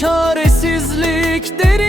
çaresizlik derin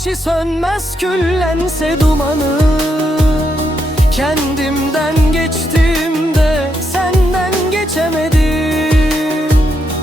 ateşi sönmez küllense dumanı. Kendimden geçtiğimde senden geçemedim.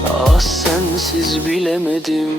Ah sensiz bilemedim.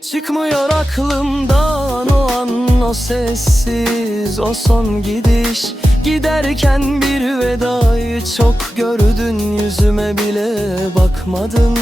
Çıkmıyor aklımdan o an o sessiz o son gidiş. Giderken bir vedayı çok gördün yüzüme bile bakmadın.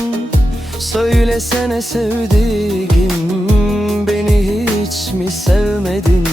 Söylesene sevdiğim hiç mi sevmedin?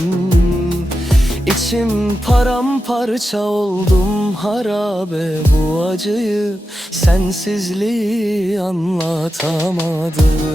İçim paramparça oldum harabe bu acıyı Sensizliği anlatamadım